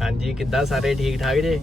ਹਾਂਜੀ, ਕਿੱਦਾਂ ਸਾਰੇ ਠੀਕ ਠਾਕ ਜੇ?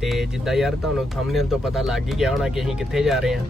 ਤੇ ਜਿੱਦਾਂ ਯਾਰ ਤੁਹਾਨੂੰ ਥੰਬਨੇਲ ਤੋਂ ਪਤਾ ਲੱਗ ਹੀ ਗਿਆ ਹੋਣਾ ਕਿ ਅਸੀਂ ਕਿੱਥੇ ਜਾ ਰਹੇ ਹਾਂ।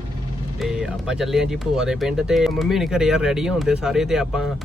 ਤੇ ਆਪਾਂ ਚੱਲੇ ਹਾਂ ਜੀ ਭੂਆ ਦੇ ਪਿੰਡ ਤੇ। ਮੰਮੀ ਨੇ ਘਰੇ ਯਾਰ ਰੈਡੀ ਹੁੰਦੇ ਸਾਰੇ ਤੇ ਆਪਾਂ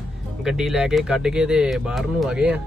ਗੱਡੀ ਲੈ ਕੇ ਕੱਢ ਕੇ ਤੇ ਬਾਹਰ ਨੂੰ ਆ ਗਏ ਆ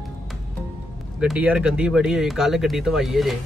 ਗੱਡੀ ਯਾਰ ਗੰਦੀ ਬੜੀ ਹੋਈ ਕੱਲ ਗੱਡੀ ਧਵਾਈ ਹੈ ਜੇ।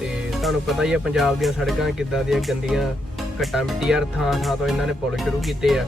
ਤੇ ਤੁਹਾਨੂੰ ਪਤਾ ਹੀ ਆ ਪੰਜਾਬ ਦੀਆਂ ਸੜਕਾਂ ਕਿੱਦਾਂ ਦੀਆਂ ਗੰਦੀਆਂ ਘੱਟਾ ਮਿੱਟੀ ਯਾਰ, ਥਾਂ ਥਾਂ ਤੋਂ ਇਹਨਾਂ ਨੇ ਪੁਲ ਸ਼ੁਰੂ ਕੀਤੇ ਆ।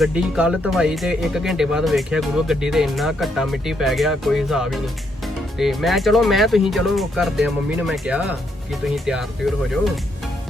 ਗੱਡੀ ਕੱਲ ਧਵਾਈ ਤੇ 1 ਘੰਟੇ ਬਾਅਦ ਵੇਖਿਆ ਗੁਰੂ, ਗੱਡੀ ਤੇ ਇੰਨਾ ਘੱਟਾ ਮਿੱਟੀ ਪੈ ਗਿਆ, ਕੋਈ ਹਿਸਾਬ ਹੀ ਨਹੀਂ। ਤੇ ਮੈਂ ਚਲੋ, ਮੈਂ ਤੁਸੀਂ ਚਲੋ ਕਰਦੇ ਆ, ਮੰਮੀ ਨੂੰ ਮੈਂ ਕਿਹਾ ਕਿ ਤੁਸੀਂ ਤਿਆਰ ਤਿਉਰ ਹੋ ਜਾਓ।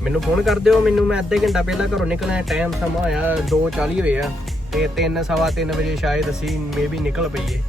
ਮੈਨੂੰ ਫੋਨ ਕਰ ਦਿਓ, ਮੈਨੂੰ ਮੈਂ ਅੱਧੇ ਘੰਟਾ ਪਹਿਲਾਂ ਘਰੋਂ ਨਿਕਲਿਆ ਟਾਈਮ ਸਮਾਂ ਹੋਇਆ 2:40 ਹੋਏ ਆ। ਤੇ 3 ਸਵਾ 3 ਵਜੇ ਸ਼ਾਇਦ ਅਸੀਂ ਮੇਬੀ ਨਿਕਲ ਪਈਏ।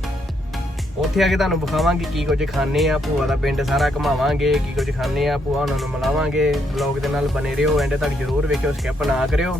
ਉੱਥੇ ਆ ਕੇ ਤੁਹਾਨੂੰ ਵਿਖਾਵਾਂਗੇ ਕੀ ਕੁਝ ਖਾਣੇ ਆ, ਭੂਆ ਦਾ ਪਿੰਡ ਸਾਰਾ ਘਮਾਵਾਂਗੇ, ਕੀ ਕੁਝ ਖਾਣੇ ਆ, ਭੂਆ ਉਹਨਾਂ ਨੂੰ ਮਿਲਾਵਾਂਗੇ। ਵਲੌਗ ਦੇ ਨਾਲ ਬਨੇ ਰਹੋ ਐਂਡ ਤੱਕ ਜਰੂਰ ਵੇਖਿਓ ਸਕਿਪ ਨਾ ਕਰਿਓ।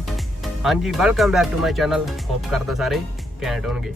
ਹਾਂਜੀ welcome back to my channel hope ਕਰਦਾ ਸਾਰੇ ਕੈਂਟ ਹੋਣਗੇ।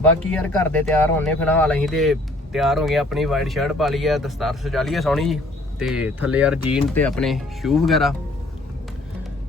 ਬਾਕੀ ਯਾਰ ਘਰ ਦੇ ਤਿਆਰ ਹੋਣੇ ਫਿਲਹਾਲ ਅਸੀਂ ਤੇ ਤਿਆਰ ਹੋ ਗਏ ਆਪਣੀ ਵਾਈਟ ਸ਼ਰਟ ਪਾ ਲਈ ਆ ਦਸਤਾਰ ਸਜਾ ਲਈ ਆ ਸੋਹਣੀ ਜੀ। ਤੇ ਥੱਲੇ ਯਾਰ ਜੀਨ ਤੇ ਆਪਣੇ ਸ਼ੂ ਵਗੈਰਾ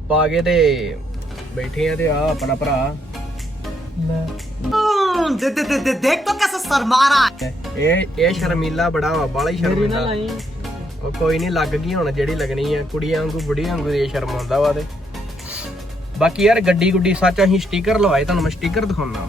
ਪਾ ਕੇ ਤੇ ਬੈਠੇ ਆ ਤੇ ਆ ਆਪਣਾ ਭਰਾ। ਦੇ ਦੇਖ ਤੋ ਕਿਵੇਂ ਸਰਮਾਰਾ ਇਹ ਇਹ ਸ਼ਰਮੀਲਾ ਬੜਾ ਵਾ ਬਾਲਾ ਹੀ ਸ਼ਰਮੀਲਾ ਕੋਈ ਨਹੀਂ ਲੱਗ ਗਈ ਹੁਣ ਜਿਹੜੀ ਲੱਗਣੀ ਆ। ਕੁੜੀਆਂ ਵਾਂਗੂ ਬੁੜੀਆਂ ਵਾਂਗੂ ਇਹ ਸ਼ਰਮ ਵਾ ਬਾਕੀ ਯਾਰ ਗੱਡੀ ਗੁੱਡੀ ਸੱਚ ਅਸੀਂ ਸਟicker ਲਵਾਏ, ਤੁਹਾਨੂੰ ਮੈਂ ਸਟicker ਦਿਖਾਉਣਾ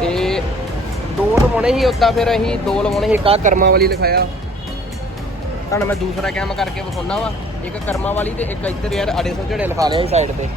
ਤੇ ਦੋ ਲਵਾਉਣੇ ਸੀ ਉੱਦਾਂ ਫਿਰ ਅਸੀਂ ਦੋ ਲਵਾਉਣੇ ਸੀ, ਇੱਕ ਆਹ ਕਰਮਾਂ ਵਾਲੀ ਲਿਖਾਇਆ। ਤੁਹਾਨੂੰ ਮੈਂ ਦੂਸਰਾ ਕੈਮ ਕਰਕੇ ਵਿਖਾਉਣਾ ਵਾ, ਇੱਕ ਕਰਮਾਂ ਵਾਲੀ ਤੇ ਇੱਕ ਇੱਧਰ ਯਾਰ ਅੜੇ ਸੌ ਝੜੇ ਲਿਖਾ ਲਿਆ ਸਾਈਡ ਤੇ।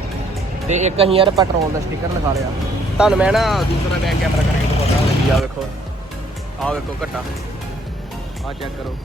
ਤੇ ਇੱਕ ਅਸੀਂ ਯਾਰ ਪੈਟਰੋਲ ਦਾ ਸਟicker ਲਿਖਾ ਲਿਆ। ਤੁਹਾਨੂੰ ਮੈਂ ਨਾ ਦੂਸਰਾ ਬੈਕ ਕੈਮਰਾ ਕਰਕੇ ਦਿਖਾਉਣਾ ਲੱਗੀ ਆ ਵੇਖੋ ਆ ਵੇਖੋ ਘੱਟਾ। ਆ ਚੈੱਕ ਕਰੋ।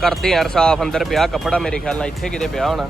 ਕਰਦੇ ਯਾਰ, ਸਾਫ਼ ਅੰਦਰ ਪਿਆ ਕੱਪੜਾ ਮੇਰੇ ਖਿਆਲ ਨਾਲ, ਇੱਥੇ ਕਿਤੇ ਪਿਆ ਹੋਣਾ।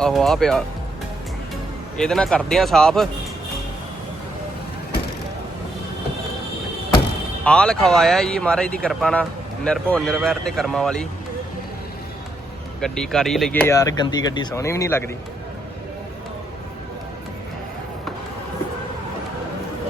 ਆਹੋ ਆ ਪਿਆ। ਇਹਦੇ ਨਾਲ ਕਰਦੇ ਆ ਸਾਫ਼। ਆ ਲਿਖਵਾਇਆ ਜੀ ਮਹਾਰਾਜ ਦੀ ਕਿਰਪਾ ਨਾਲ, ਨਿਰਭਉ ਨਿਰਵੈਰ ਤੇ ਕਰਮਾਂ ਵਾਲੀ। ਗੱਡੀ ਕਰ ਹੀ ਲਈਏ ਯਾਰ, ਗੰਦੀ ਗੱਡੀ ਸੋਹਣੀ ਵੀ ਨਹੀਂ ਲੱਗਦੀ।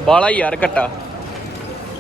ਬਾਲਾ ਯਾਰ ਘਟਾ।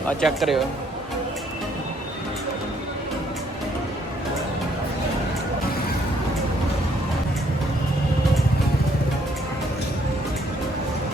ਆ ਚੈੱਕ ਕਰਿਓ।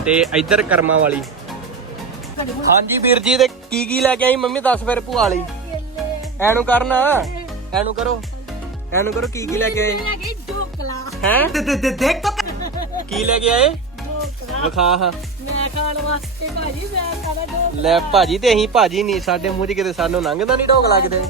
ਤੇ ਇੱਧਰ ਕਰਮਾ ਵਾਲੀ। ਹਾਂਜੀ ਵੀਰ ਜੀ ਤੇ ਕੀ ਕੀ ਲੈ ਕੇ ਆਈ? ਮੰਮੀ ਦੱਸ ਫਿਰ ਭੂਆ ਲਈ ਐਨੂੰ ਕਰਨਾ। ਐਨੂੰ ਕਰੋ। ਐਨੂੰ ਕਰੋ ਕੀ ਕੀ ਲੈ ਕੇ ਆਏ? ਲੱਗੇ ਢੋਕਲਾ ਹੈ ਦੇਖ ਤੋ। ਕੀ ਲੈ ਕੇ ਆਏ? ਵਿਖਾ ਹਾਂ। ਲੈ ਭਾਜੀ ਤੇ ਅਸੀਂ ਭਾਜੀ ਨਹੀਂ ਸਾਡੇ ਮੂੰਹ 'ਚ ਕਿਤੇ ਸਾਨੂੰ ਲੰਘਦਾ ਨਹੀਂ ਢੋਕਲਾ ਲੱਗਦੇ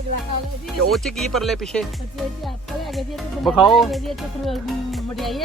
ਤੇ ਉਹ 'ਚ ਕੀ ਪਰਲੇ ਪਿੱਛੇ? ਵਿਖਾਓ।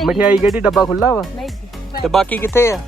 ਮਠਿਆਈ ਕਿਹੜੀ ਡੱਬਾ ਖੁੱਲਾ ਵਾ? ਤੇ ਬਾਕੀ ਕਿੱਥੇ ਆ?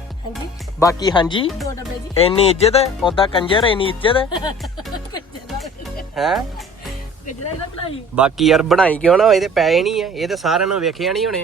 ਬਾਕੀ ਹਾਂਜੀ ਦੋ ਡੱਬੇ ਜੀ ਇੰਨੀ ਇੱਜ਼ਤ ਉਦਾਂ ਕੰਜਰ ਇੰਨੀ ਇੱਜ਼ਤ ਹੈ। ਗਜਰਾ ਇਹਦਾ ਬਣਾਈ? ਬਾਕੀ ਯਾਰ ਬਣਾਈ ਕਿਉਂ ਨਾ ਤੇ ਪਏ ਨਹੀਂ ਆ ਇਹ ਤਾਂ ਸਾਰਿਆਂ ਨੂੰ ਵੇਖਿਆ ਨਹੀਂ ਹੋਣੇ।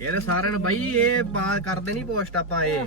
ਇਹ ਤਾਂ ਸਾਰਿਆਂ ਨੂੰ ਬਾਈ ਇਹ ਪਾ ਕਰਦੇ ਨਹੀਂ ਪੋਸਟ ਆਪਾਂ ਇਹ।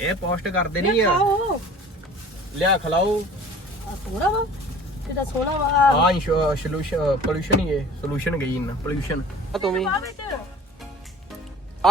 ਇਹ ਪੋਸਟ ਕਰਦੇ ਨਹੀਂ ਆ। ਲਿਆ ਖਲਾਓ। ਸੋਹਣਾ ਵਾ ਕਿਦਾ ਸੋਹਣਾ ਵਾ। ਆ ਸੋਲੂਸ਼ਨ ਪੋਲੂਸ਼ਨ ਹੀ ਇਹ ਸੋਲੂਸ਼ਨ ਗਈ ਨਾ ਪੋਲੂਸ਼ਨ ਤੂੰ ਵੀ। ਆ ਵਿੱਚ।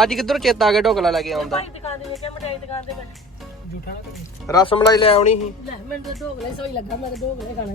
ਅੱਜ ਕਿੱਧਰੋਂ ਚੇਤਾ ਆ ਗਿਆ ਢੋਕਲਾ ਲੈ ਕੇ ਆਉਂਦਾ ਭਾਈ ਦੁਕਾਨ ਦੇ ਵਿੱਚ ਮਠਿਆਈ ਦੁਕਾਨ ਦੇ ਵਿੱਚ। ਝੂਠਾ ਨਾ ਰਸ ਮਲਾਈ ਲੈ ਆਉਣੀ ਸੀ। ਲੈ ਮੈਨੂੰ ਤਾਂ ਢੋਕਲੇ ਸੋਈ ਲੱਗਾ ਮੈਂ ਤਾਂ ਢੋਕਲੇ ਖਾਣਾ।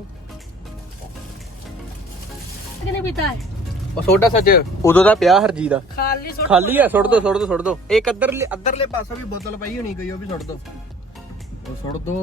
ਕਿਨੇ ਪੀਤਾ ਹੈ? ਉਹ ਸੋਡਾ ਸੱਚ ਉਦੋਂ ਦਾ ਪਿਆ ਹਰਜੀ ਦਾ। ਖਾਲੀ ਸੁੱਟ ਖਾਲੀ ਆ ਸੁੱਟ ਦੋ ਸੁੱਟ ਦੋ ਸੁੱਟ ਦੋ। ਇੱਕ ਅੱਧਰਲੇ ਅੱਧਰਲੇ ਪਾਸੋਂ ਵੀ ਬੋਤਲ ਪਈ ਹੋਣੀ ਕੋਈ ਉਹ ਵੀ ਸੁੱਟ ਦੋ। ਉਹ ਸੁੱਟ ਦੋ।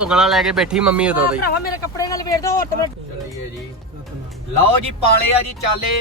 ਢੋਕਲਾ ਲੈ ਕੇ ਬੈਠੀ ਮੰਮੀ ਉਦੋਂ ਦੀ। ਭਰਾਵਾ ਮੇਰੇ ਕੱਪੜੇ ਨਾਲ ਵੇੜ ਦੋ ਮੈਂ ਚੱਲੀਏ ਜੀ। ਲਓ ਜੀ ਪਾਲੇ ਆ ਜੀ ਚਾਲੇ।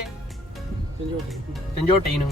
ਝੰਜੋਟੀ ਨੂੰ।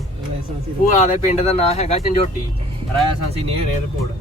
ਭੂਆ ਦੇ ਪਿੰਡ ਦਾ ਨਾਮ ਹੈਗਾ ਝੰਜੋਟੀ। ਰਾਇਆ ਸਾਂਸੀ ਨੇਰ 에어ਪੋਰਟ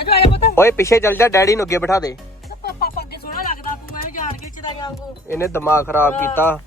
ਅਜੋ ਆਇਆ ਪਤਾ। ਓਏ ਪਿੱਛੇ ਚੱਲ ਜਾ ਡੈਡੀ ਨੂੰ ਅੱਗੇ ਬਿਠਾ ਦੇ। ਪਾਪਾ ਪਾਪਾ ਅੱਗੇ ਸੋਹਣਾ ਲੱਗਦਾ ਤੂੰ ਮੈਂ ਜਾਣ ਕੇ ਚਦਾ ਗਿਆ ਵਾਂਗੂ ਇਹਨੇ ਦਿਮਾਗ ਖਰਾਬ ਕੀਤਾ।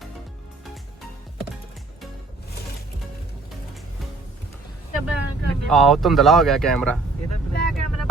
ਤੇ ਆਹ ਧੁੰਦਲਾ ਹੋ ਗਿਆ ਕੈਮਰਾ।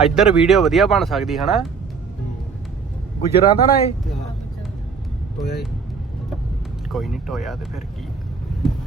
ਇੱਧਰ ਵੀਡੀਓ ਵਧੀਆ ਬਣ ਸਕਦੀ ਹਨਾ? ਗੁਜਰਾਂ ਦਾ ਨਾ ਇਹ? ਕੋਈ ਨਹੀਂ ਟੋਇਆ ਤੇ ਫਿਰ ਕੀ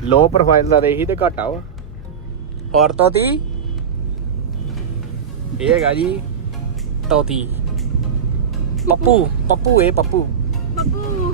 ਲੋ ਪ੍ਰੋਫਾਈਲ ਦਾ ਰਹੀ ਤੇ ਘਾਟਾ ਵਾ। ਹੋਰ ਤੋਤੀ ਇਹ ਹੈਗਾ ਜੀ ਤੋਤੀ ਪੱਪੂ ਪੱਪੂ ਇਹ ਪੱਪੂ। ਬੱਬੂ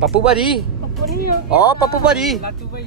ਪੱਪੂ ਭਾਜੀ? ਬੱਬੂ ਨਹੀਂ ਓ ਪੱਪੂ ਭਾਜੀ। ਲਾਟੂ ਭਾਈ।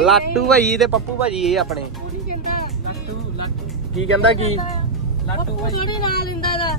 ਲਾਟੂ ਭਾਈ ਤੇ ਪੱਪੂ ਭਾਜੀ ਇਹ ਆਪਣੇ। ਉਹ ਕਹਿੰਦਾ। ਲਾਟੂ ਲਾਟੂ। ਕੀ ਕਹਿੰਦਾ ਕੀ? ਲਾਟੂ ਭਾਈ। ਥੋੜੀ ਨਾਲ ਲਿੰਦਾ ਦਾ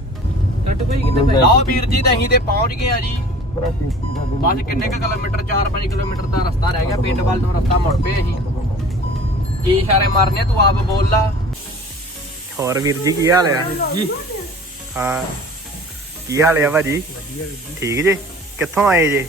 ਲਓ ਵੀਰ ਜੀ ਤੇ ਅਸੀਂ ਤੇ ਪਹੁੰਚ ਗਏ ਆ ਜੀ। ਬਸ ਕਿੰਨੇ ਕ ਕਿਲੋਮੀਟਰ 4-5 ਕਿਲੋਮੀਟਰ ਦਾ ਰਸਤਾ ਰਹਿ ਗਿਆ ਪਿੰਡ ਵੱਲ ਨੂੰ ਰਸਤਾ ਮੁੜ ਪਏ ਅਸੀਂ ਕੀ ਇਸ਼ਾਰੇ ਮਾਰਨੇ ਤੂੰ ਆਪ ਬੋਲ ਲਾ। ਹੋਰ ਵੀਰ ਜੀ ਕੀ ਹਾਲ ਆ? ਜੀ। ਹਾਂ ਕੀ ਹਾਲ ਆ ਭਾਜੀ? ਠੀਕ ਜੇ? ਕਿੱਥੋਂ ਆਏ ਜੇ?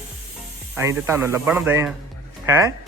ਅਸੀਂ ਤੇ ਤੁਹਾਨੂੰ ਲੱਭਣ ਦਏ ਆ। ਹੈ?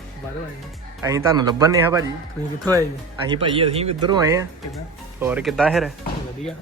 ਅਸੀਂ ਤੁਹਾਨੂੰ ਲੱਭਣ ਨੇ ਆ ਭਾਜੀ। ਤੁਸੀਂ ਕਿੱਥੋਂ ਆਏ ਜੀ? ਅਸੀਂ ਭਾਈ ਅਸੀਂ ਵੀ ਉਧਰੋਂ ਆਏ ਆ। ਕਿਦਾਂ? ਹੋਰ ਕਿੱਦਾਂ ਫਿਰ? ਵਧੀਆ।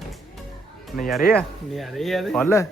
ਨਜ਼ਾਰੇ ਆ? ਨਿਆਰੇ ਯਾਰ ਫੁੱਲ?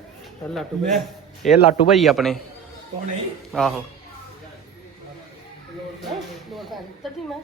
ਲਾਟੂ ਮੈਂ ਇਹ ਲਾਟੂ ਭਾਈ ਆਪਣੇ ਕੌਣ ਹੈ ਆਹੋ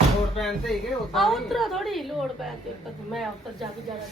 ਹੋਰ ਪੈਨ ਤੇ ਹੈਗੇ ਆ ਉਤਰਾ ਥੋੜੀ ਲੋੜ ਪੈ ਤੇ ਉੱਤਰ ਮੈਂ ਉੱਤਰ ਜਾ ਕੇ ਜਾਣਾ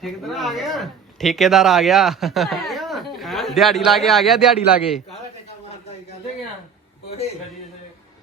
ਠੇਕੇਦਾਰ ਆ ਗਿਆ ਠੇਕੇਦਾਰ ਆ ਗਿਆ ਦਿਹਾੜੀ ਲਾ ਕੇ ਆ ਗਿਆ ਦਿਹਾੜੀ ਲਾ ਕੇ ਕਾਹਦਾ ਠੇਕਾ ਮਾਰਦਾ ਹੀ ਕਰਦੇ ਗਿਆ ਓਏ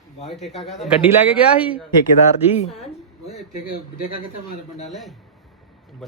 ਬਾਈ ਠੇਕਾ ਕਾਹਦਾ ਗੱਡੀ ਲੈ ਕੇ ਗਿਆ ਸੀ ਠੇਕੇਦਾਰ ਜੀ ਓਏ ਠੇਕਾ ਠੇਕਾ ਕਿੱਥੇ ਮਾਰ ਬੰਡਾਲੇ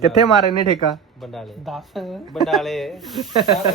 ਕਿੱਥੇ ਮਾਰੇ ਨੇ ਠੇਕਾ? ਬੰਡਾਲੇ 10 ਬੰਡਾਲੇ ਕਾਹਦਾ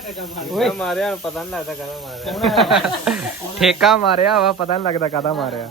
ਠੇਕਾ ਮਾਰ ਓਏ ਮਾਰਿਆ ਪਤਾ ਨਹੀਂ ਲੱਗਦਾ ਕਾਹਦਾ ਮਾਰਿਆ। ਠੇਕਾ ਮਾਰਿਆ ਵਾ ਪਤਾ ਨਹੀਂ ਲੱਗਦਾ ਕਾਦਾ ਮਾਰਿਆ।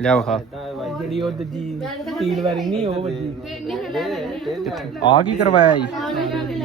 ਲਿਆ ਵਖਾ ਜਿਹੜੀ ਉਹ ਦੂਜੀ ਸਟੀਲ ਵਾਇਰਿੰਗ ਨਹੀਂ ਉਹ ਵੱਜੀ। ਆ ਕੀ ਕਰਵਾਇਆ ਜੀ?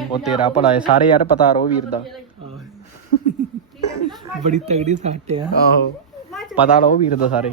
ਉਹ ਤੇਰਾ ਭਲਾ ਹੈ ਸਾਰੇ ਯਾਰ ਪਤਾ ਰੋ ਵੀਰ ਦਾ। ਬੜੀ ਤਗੜੀ ਸੱਟ ਆ। ਆਹੋ ਪਤਾ ਲਓ ਵੀਰ ਦਾ ਸਾਰੇ।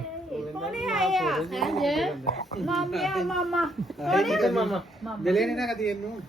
ਮਿਲੇ ਨਹੀਂ ਨਾ ਕਦੀ ਇਹਨੂੰ?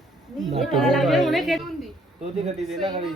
ਉਹਦੀ ਗੱਡੀ ਦੇ ਲੈ ਖੜੀ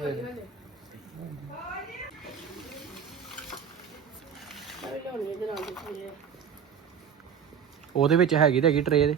ਉਹਦੇ ਵਿੱਚ ਹੈਗੀ ਤੇ ਹੈਗੀ ਟਰੇ ਦੇ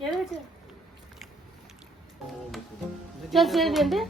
ਇਹਦੇ ਵਿੱਚ? ਚੱਲ ਸੇ ਦਿੰਦੇ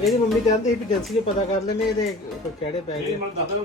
ਇਹਦੀ ਮੰਮੀ ਕਹਿੰਦੀ ਸੀ ਏਜੰਸੀ ਪਤਾ ਕਰ ਲੈਨੇ ਇਹਦੇ ਕਿਹੜੇ ਪੈ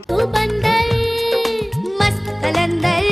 ਤੂੰ ਬੰਦਰ ਮਸਤ ਕਲੰਦਰ।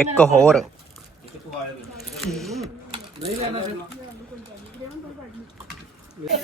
ਇੱਕ ਹੋਰ।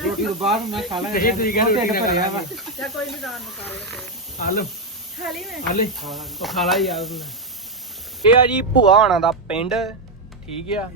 ਰੋਟੀ ਤੋਂ ਬਾਅਦ ਮੈਂ ਖਾ ਲਾਂਗਾ ਇਹ ਤਰੀਕਾ ਰੋਟੀ ਭਰਿਆ ਵਾ। ਚਾ ਕੋਈ ਨਹੀਂ ਦਾਨ ਕਰ ਆਲੂ ਖਾਲੀ ਮੈਂ? ਆਲੇ ਉਹ ਖਾ ਲਾ ਯਾਰ ਤੂੰ। ਇਹ ਆ ਜੀ ਭੂਆ ਹੋਣਾ ਦਾ ਪਿੰਡ। ਠੀਕ ਆ।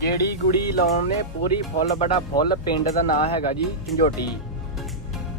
ਜਿਹੜੀ ਗੁੜੀ ਲਾਉਣ ਨੇ ਪੂਰੀ ਫੁੱਲ ਬੜਾ ਫੁੱਲ। ਪਿੰਡ ਦਾ ਨਾਂ ਹੈਗਾ ਜੀ ਝੰਜੋਟੀ।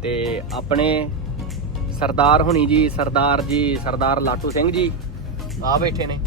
ਤੇ ਆਪਣੇ ਸਰਦਾਰ ਹੁਣੀ ਜੀ ਸਰਦਾਰ ਜੀ ਸਰਦਾਰ ਲਾਟੂ ਸਿੰਘ ਜੀ। ਆ ਬੈਠੇ ਨੇ।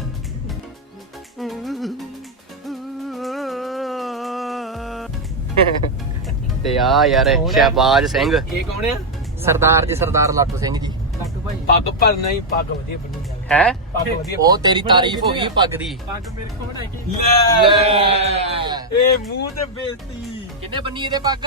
ਤੇ ਆ ਯਾਰ ਸ਼ਹਿਬਾਜ਼ ਸਿੰਘ। ਇਹ ਕੌਣ ਆ? ਸਰਦਾਰ ਜੀ ਸਰਦਾਰ ਲਾਟੂ ਸਿੰਘ ਜੀ। ਲਾਟੂ ਭਾਈ। ਪੱਗ ਪਰ ਨਹੀਂ ਪੱਗ ਵਧੀਆ ਬੰਨੀ ਜਾਵੇ ਹੈ? ਪੱਗ ਵਧੀਆ ਉਹ ਤੇਰੀ ਤਾਰੀਫ ਹੋ ਗਈ ਪੱਗ ਦੀ। ਪੱਗ ਮੇਰੇ ਕੋਲ ਬਣਾਈ ਲੈ। ਇਹ ਮੂੰਹ ਤੇ ਬੇਇੱਜ਼ਤੀ। ਕਿੰਨੇ ਬੰਨੀ ਇਹਦੇ ਪੱਗ?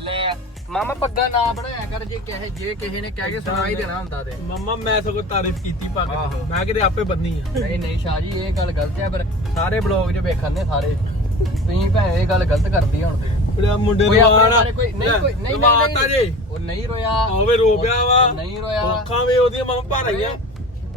ਲੈ। ਮਾਮਾ ਪੱਗਾ ਨਾ ਬਣਾਇਆ ਕਰ ਜੇ ਕਹੇ ਜੇ ਕਿਸੇ ਨੇ ਕਹਿ ਕੇ ਸੁਣਾ ਹੀ ਦੇਣਾ ਹੁੰਦਾ ਤੇ। ਮੰਮਾ ਮੈਂ ਸਗੋਂ ਤਾਰੀਫ ਕੀਤੀ ਪੱਗ ਦੀ। ਮੈਂ ਕਿਤੇ ਆਪੇ ਬੰਨੀ ਆ। ਨਹੀਂ ਨਹੀਂ ਸ਼ਾਹ ਜੀ ਇਹ ਗੱਲ ਗਲਤ ਹੈ ਪਰ ਸਾਰੇ ਬਲੌਗ 'ਚ ਵੇਖਣ ਨੇ ਸਾਰੇ। ਤੁਸੀਂ ਭੈਣ ਇਹ ਗੱਲ ਗਲਤ ਕਰਦੀ ਹੁਣ ਤੇ ਬੜਾ ਮੁੰਡੇ ਕੋਈ ਨੂੰ ਆਪਣੇ ਆਣਾ ਬਾਰੇ ਕੋਈ ਨਹੀਂ ਕੋਈ ਨਹੀਂ ਰਵਾਤਾ ਨਹੀਂ ਜੀ। ਉਹ ਨਹੀਂ ਰੋਇਆ। ਰੋ ਪਿਆ ਵਾ। ਉਹ ਨਹੀਂ ਰੋਇਆ। ਅੱਖਾਂ ਵੀ ਉਹਦੀਆਂ ਮੰਮਾ ਭਰ ਆਈਆਂ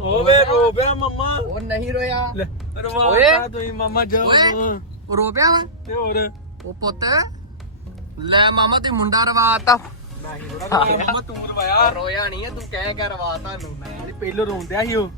ਓਵੇ ਰੋ ਪਿਆ ਮੰਮਾ। ਉਹ ਨਹੀਂ ਰੋਇਆ। ਲੈ ਓਏ। ਰਵਾਤਾ ਤੁਸੀਂ ਮੰਮਾ ਜਾ ਓਏ ਉਹ ਰੋ ਪਿਆ ਵਾ। ਤੇ ਹੋਰ? ਉਹ ਪੁੱਤ ਲੈ ਮਾਮਾ ਤੇ ਮੁੰਡਾ ਰਵਾਤਾ। ਮੰਮਾ ਤੂੰ ਰਵਾਇਆ। ਰੋਇਆ ਨਹੀਂ ਹੈ ਤੂੰ ਕਹਿ ਕੇ ਰਵਾਤਾ ਨੂੰ ਮੈਂ ਪਹਿਲੋਂ ਰੋਂਦਿਆ ਸੀ ਉਹ।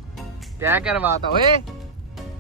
ਕਹਿ ਕੇ ਰਵਾਤਾ। ਓਏ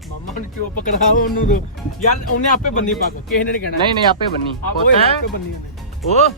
ਮੰਮਾ ਨੂੰ ਚੁੱਪ ਕਰਾ ਉਹਨੂੰ ਰੋ ਯਾਰ ਉਹਨੇ ਆਪੇ ਬੰਨੀ ਪੱਗ ਕਿਸੇ ਨੇ ਨਹੀਂ ਕਹਿਣਾ। ਨਹੀਂ ਨਹੀਂ ਆਪੇ ਬੰਨੀ। ਆ, ਪੁੱਤ ਓਏ ਹੈ? ਆਪੇ ਬੰਨੀ ਉਹਨੇ। ਉਹ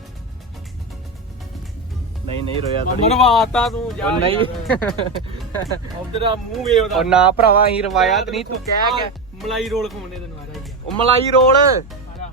ਨਹੀਂ ਨਹੀਂ ਰੋਇਆ ਥੋੜੀ ਰਵਾਤਾ ਤੂੰ ਉਹ ਯਾਰ। ਨਹੀਂ। ਉਧਰ ਆ ਮੂੰਹ ਵੇ ਉਹਦਾ ਉਹ ਨਾ ਭਰਾਵਾ ਅਸੀਂ ਰਵਾਇਆ ਤੇ ਨਹੀਂ ਤੂੰ ਕਹਿ ਕੇ। ਆ, ਮਲਾਈ ਰੋਲ ਖਵਾਉਣੇ ਤੈਨੂੰ ਆ ਰਹੀ ਉਹ ਮਲਾਈ ਰੋਲ। ਆ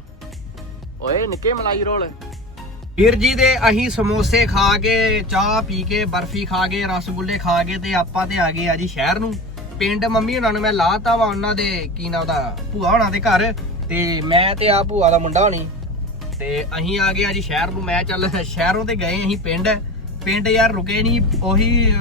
ਓਏ ਨਿੱਕੇ ਮਲਾਈ ਰੋਲ। ਵੀਰ ਜੀ ਦੇ ਅਸੀਂ ਸਮੋਸੇ ਖਾ ਕੇ ਚਾਹ ਪੀ ਕੇ ਬਰਫੀ ਖਾ ਕੇ ਰਸਗੁੱਲੇ ਖਾ ਕੇ ਤੇ ਆਪਾਂ ਤੇ ਆ ਗਏ ਆ ਜੀ ਸ਼ਹਿਰ ਨੂੰ। ਪਿੰਡ ਮੰਮੀ ਉਹਨਾਂ ਨੂੰ ਮੈਂ ਲਾਤਾ ਵਾ ਉਹਨਾਂ ਦੇ, ਕੀ ਨਾ ਉਹਦਾ, ਭੂਆ ਹੋਣਾ ਦੇ ਘਰ, ਤੇ ਮੈਂ ਤੇ ਆ ਭੂਆ ਦਾ ਮੁੰਡਾ ਹੋਣੀ। ਤੇ ਅਸੀਂ ਆ ਗਏ ਅੱਜ ਸ਼ਹਿਰ ਨੂੰ, ਮੈਂ ਚੱਲ ਸ਼ਹਿਰੋਂ ਤੇ ਗਏ ਅਸੀਂ ਪਿੰਡ। ਪਿੰਡ ਯਾਰ ਰੁਕੇ ਨਹੀਂ ਉਹੀ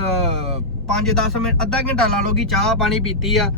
5-10 ਮਿੰਟ, ਅੱਧਾ ਘੰਟਾ ਲਾ ਲਓ ਚਾਹ ਪਾਣੀ ਪੀਤੀ ਆ।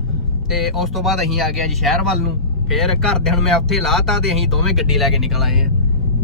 ਤੇ ਉਸ ਤੋਂ ਬਾਅਦ ਅਸੀਂ ਆ ਗਏ ਅੱਜ ਸ਼ਹਿਰ ਵੱਲ ਨੂੰ। ਫੇਰ ਘਰਦਿਆਂ ਨੂੰ ਮੈਂ ਉੱਥੇ ਲਾਤਾ ਤੇ ਅਸੀਂ ਦੋਵੇਂ ਗੱਡੀ ਲੈ ਕੇ ਨਿਕਲ ਆਏ ਆ।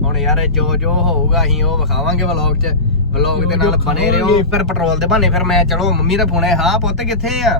ਹੁਣ ਯਾਰ ਜੋ ਜੋ ਹੋਊਗਾ ਅਸੀਂ ਉਹ ਵਿਖਾਵਾਂਗੇ ਵਲੌਗ 'ਚ। ਵਲੌਗ ਦੇ ਨਾਲ ਬਣੇ ਰਹੋ ਫਿਰ ਪੈਟਰੋਲ ਦੇ ਬਹਾਨੇ ਫਿਰ ਮੈਂ ਚਲੋ ਮੰਮੀ ਦਾ ਫੋਨ ਹੈ ਹਾਂ ਪੁੱਤ ਕਿੱਥੇ ਆ?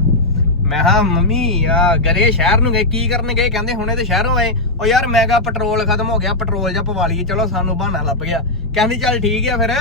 ਮੈਂ ਹਾਂ ਮੰਮੀ ਆ ਗਰੇ ਸ਼ਹਿਰ ਨੂੰ ਗਏ ਕੀ ਕਰਨ ਗਏ ਕਹਿੰਦੇ ਹੁਣੇ ਤੇ ਸ਼ਹਿਰੋਂ ਆਏ। ਉਹ ਯਾਰ ਮੈਂ ਕਿਹਾ ਪੈਟਰੋਲ ਖਤਮ ਹੋ ਗਿਆ ਪੈਟਰੋਲ ਜਾਂ ਪਵਾ ਲਈਏ ਚਲੋ ਸਾਨੂੰ ਬਹਾਨਾ ਲੱਭ ਗਿਆ। ਕਹਿੰਦੀ ਚੱਲ ਠੀਕ ਆ ਫਿਰ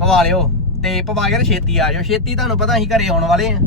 ਪਵਾ ਲਿਓ। ਤੇ ਪਵਾ ਕੇ ਛੇਤੀ ਆ ਜਾਓ। ਛੇਤੀ ਤੁਹਾਨੂੰ ਪਤਾ ਅਸੀਂ ਘਰੇ ਆਉਣ ਵਾਲੇ ਆ।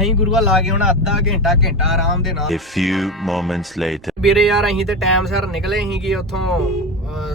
ਅਸੀਂ ਗੁਰੂਆ ਲਾ ਕੇ ਆਉਣਾ ਅੱਧਾ ਘੰਟਾ ਘੰਟਾ ਆਰਾਮ ਦੇ ਨਾਲ। A few moments later. ਵੀਰੇ ਯਾਰ ਅਸੀਂ ਤੇ ਟਾਈਮ ਸਿਰ ਨਿਕਲੇ ਸੀ ਕਿ ਉੱਥੋਂ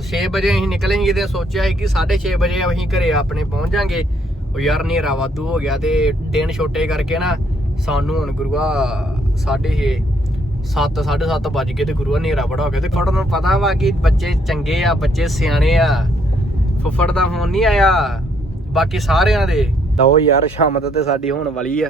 6 ਵਜੇ ਅਸੀਂ ਨਿਕਲੇ ਤੇ ਸੋਚਿਆ ਸੀ ਕਿ 6:30 ਵਜੇ ਅਸੀਂ ਘਰੇ ਆਪਣੇ ਪਹੁੰਚ ਜਾਾਂਗੇ। ਉਹ ਯਾਰ ਹਨੇਰਾ ਵਾਧੂ ਹੋ ਗਿਆ ਤੇ ਦਿਨ ਛੋਟੇ ਕਰਕੇ ਨਾ ਸਾਨੂੰ ਹੁਣ ਗੁਰੂਆ 6:30 7 7:30 ਵੱਜ ਗਏ ਤੇ ਗੁਰੂਆ ਹਨੇਰਾ ਬੜਾ ਹੋ ਗਿਆ। ਤੇ ਫੜਨ ਨੂੰ ਪਤਾ ਵਾ ਕਿ ਬੱਚੇ ਚੰਗੇ ਆ, ਬੱਚੇ ਸਿਆਣੇ ਆ। ਫੁੱਫੜ ਦਾ ਫੋਨ ਨਹੀਂ ਆਇਆ, ਬਾਕੀ ਸਾਰਿਆਂ ਦੇ। ਲਓ ਯਾਰ ਸ਼ਾਮ ਤੇ ਸਾਡੀ ਹੋਣ ਵਾਲੀ ਆ।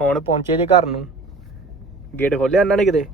ਹੁਣ ਪਹੁੰਚੇ ਜੇ ਘਰ ਨੂੰ। ਗੇਟ ਖੋਲਿਆ ਇਹਨਾਂ ਨੇ ਕਿਤੇ?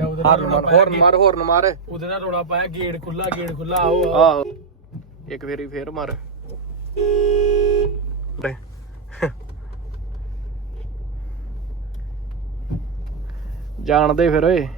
ਹਾਰਨ ਮਾਰ ਹੋਰਨ ਮਾਰ ਹੋਰਨ ਮਾਰ। ਉਹਦੇ ਨਾਲ ਰੋਲਾ ਪਾਇਆ ਗੇਟ ਖੁੱਲਾ ਗੇਟ ਖੁੱਲਾ ਆਓ ਆਹੋ। ਇੱਕ ਫੇਰੀ ਫੇਰ ਮਾਰ। ਲੈ। ਜਾਣਦੇ ਫਿਰ ਓਏ।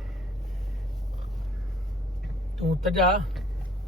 ਤੂੰ ਉੱਤਰ ਜਾ।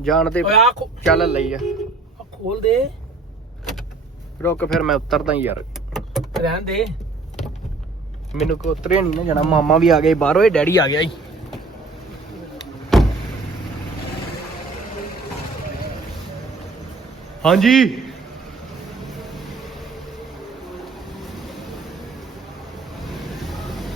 ਜਾਣਦੇ ਓਏ ਆ ਖੋ- ਚੱਲ ਲਈ ਆ। ਆ ਖੋਲ ਦੇ। ਰੁਕ ਫਿਰ ਮੈਂ ਉਤਰਦਾ ਹੀ ਯਾਰ। ਰਹਿਣ ਦੇ। ਮੈਨੂੰ ਕੋ ਉਤਰਿਆ ਨਹੀਂ ਨਾ ਜਾਣਾ ਮਾਮਾ ਵੀ ਆ ਗਏ ਬਾਹਰੋਂ ਇਹ ਡੈਡੀ ਆ ਗਿਆ ਈ ਹਾਂਜੀ।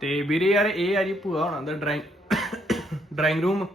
ਤੇ ਵੀਰੇ ਯਾਰ ਇਹ ਆ ਜੀ ਭੂਆ ਹੋਣਾ ਦਾ ਡਰਾਇੰਗ ਡਰਾਇੰਗ ਰੂਮ।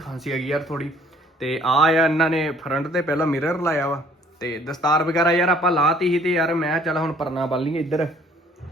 ਖਾਂਸੀ ਆ ਗਈ ਯਾਰ ਥੋੜੀ ਤੇ ਆ ਆ ਇਹਨਾਂ ਨੇ ਫਰੰਟ ਤੇ ਪਹਿਲਾਂ ਮਿਰਰ ਲਾਇਆ ਵਾ। ਤੇ ਦਸਤਾਰ ਵਗੈਰਾ ਯਾਰ ਆਪਾਂ ਲਾਤੀ ਸੀ ਤੇ ਯਾਰ ਮੈਂ ਚੱਲ ਹੁਣ ਪਰਨਾ ਬੰਨ ਲਈਏ ਇੱਧਰ।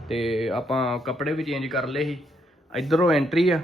ਤੇ ਆਪਾਂ ਕੱਪੜੇ ਵੀ ਚੇਂਜ ਕਰ ਲਏ ਸੀ। ਇੱਧਰੋਂ ਐਂਟਰੀ ਆ।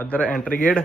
ਇੱਧਰ ਐਂਟਰੀ ਗੇਟ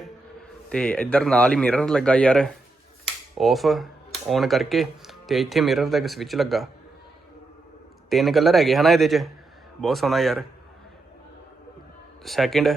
ਤੇ ਇੱਧਰ ਨਾਲ ਹੀ ਮਿਰਰ ਲੱਗਾ ਯਾਰ। ਆਫ ਔਨ ਕਰਕੇ। ਤੇ ਇੱਥੇ ਮਿਰਰ ਦਾ ਇੱਕ ਸਵਿਚ ਲੱਗਾ। ਤਿੰਨ ਕਲਰ ਹੈਗੇ ਹਨਾ ਇਹਦੇ ਚ। ਬਹੁਤ ਸੋਹਣਾ ਯਾਰ। ਸੈਕਿੰਡ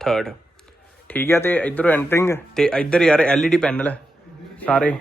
ਥਰਡ ਠੀਕ ਹੈ ਤੇ ਇਧਰੋਂ ਐਂਟਰਿੰਗ ਤੇ ਇੱਧਰ ਯਾਰ LED ਪੈਨਲ ਸਾਰੇ।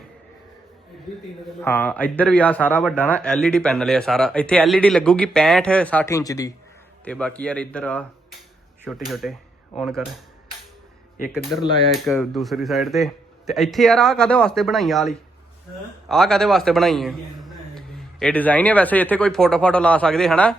ਹਾਂ ਇੱਧਰ ਵੀ ਆ ਸਾਰਾ ਵੱਡਾ ਨਾ LED ਪੈਨਲ ਹੈ ਸਾਰਾ। ਇੱਥੇ LED ਲੱਗੂਗੀ 65 60 ਇੰਚ ਦੀ। ਤੇ ਬਾਕੀ ਯਾਰ ਇੱਧਰ ਆ ਛੋਟੇ ਛੋਟੇ ਔਨ ਕਰ। ਇੱਕ ਇੱਧਰ ਲਾਇਆ ਇੱਕ ਦੂਸਰੀ ਸਾਈਡ ਤੇ। ਤੇ ਇੱਥੇ ਯਾਰ ਆ ਕਾਦੇ ਵਾਸਤੇ ਬਣਾਈ ਆ ਵਾਲੀ? ਆ ਕਾਦੇ ਵਾਸਤੇ ਬਣਾਈ ਹੈ ਇਹ ਡਿਜ਼ਾਈਨ ਹੈ ਵੈਸੇ ਇੱਥੇ ਕੋਈ ਫੋਟੋ ਫਾਟੋ ਲਾ ਸਕਦੇ ਹਨਾ?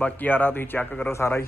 ਬਾਕੀ ਯਾਰ ਤੁਸੀਂ ਚੈੱਕ ਕਰੋ ਸਾਰਾ ਹੀ।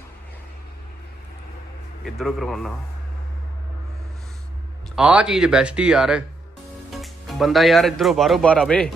ਇਧਰੋਂ ਕਰਵਾਉਣਾ ਆ ਚੀਜ਼ ਬੈਸਟ ਹੀ ਯਾਰ। ਬੰਦਾ ਯਾਰ ਇਧਰੋਂ ਬਾਹਰੋਂ ਬਾਹਰ ਆਵੇ,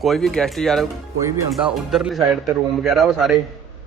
ਕੋਈ ਵੀ ਗੈਸਟ ਯਾਰ, ਕੋਈ ਵੀ ਹੁੰਦਾ, ਉਧਰਲੀ ਸਾਈਡ ਤੇ ਰੂਮ ਵਗੈਰਾ ਉਹ ਸਾਰੇ,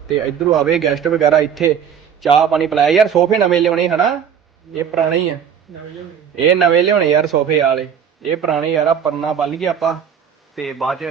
ਤੇ ਇਧਰੋਂ ਆਵੇ ਗੈਸਟ ਵਗੈਰਾ ਇੱਥੇ, ਚਾਹ ਪਾਣੀ ਪਿਲਾਇਆ। ਯਾਰ ਸੋਫੇ ਨਵੇਂ ਲਿਆਉਣੇ ਹਨਾ? ਇਹ ਪੁਰਾਣੇ ਹੀ ਆ। ਇਹ ਨਵੇਂ ਲਿਆਉਣੇ ਯਾਰ ਸੋਫੇ ਵਾਲੇ। ਇਹ ਪੁਰਾਣੇ ਯਾਰ ਆ ਪੰਨਾ ਬੰਨ ਕੇ ਆਪਾਂ। ਤੇ ਬਾਅਦ ਚ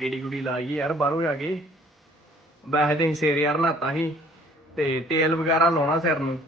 ਗੇੜੀ ਗੁੜੀ ਲਾਈਏ ਯਾਰ, ਬਾਹਰੋਂ ਆ ਕੇ। ਵੈਸੇ ਤੇ ਅਸੀਂ ਸਿਰ ਯਾਰ ਨਹਾਤਾ ਸੀ ਤੇ ਤੇਲ ਵਗੈਰਾ ਲਾਉਣਾ ਸਿਰ ਨੂੰ।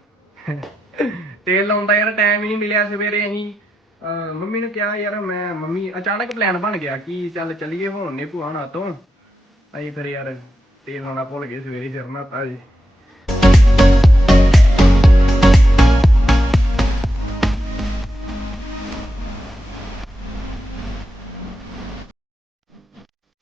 ਤੇਲ ਲਾਉਣ ਦਾ ਯਾਰ ਟਾਈਮ ਹੀ ਨਹੀਂ ਮਿਲਿਆ ਸਵੇਰੇ ਅਸੀਂ। ਅਹ ਮੰਮੀ ਨੂੰ ਕਿਹਾ ਯਾਰ ਮੈਂ, ਮੰਮੀ ਅਚਾਨਕ ਪਲਾਨ ਬਣ ਗਿਆ ਕਿ ਚੱਲ ਚੱਲੀਏ ਹੁਣ ਨੇ ਭੂਆ ਨਾ ਤੋਂ। ਅਸੀਂ ਫਿਰ ਯਾਰ ਤੇਲ ਲਾਉਣਾ ਭੁੱਲ ਗਏ ਸਵੇਰੇ ਸਿਰ ਨਹਾਤਾ ਜੀ।